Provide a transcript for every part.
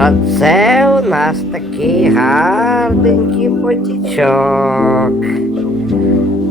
Оце у нас такий гарненький потічок.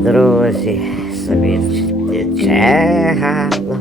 Друзі, собі тече гарно.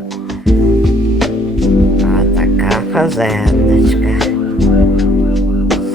А така фазендочка.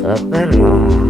Суперова.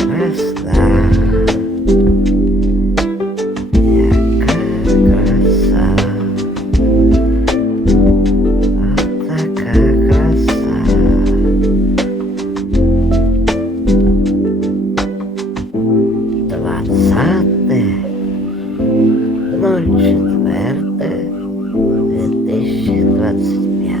2025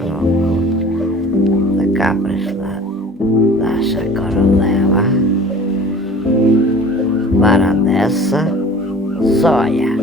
року. Така прийшла наша королева, баронеса Зоя.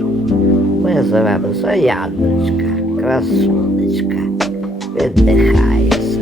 Ми звемо Зояночка, красунечка, віддихає собі.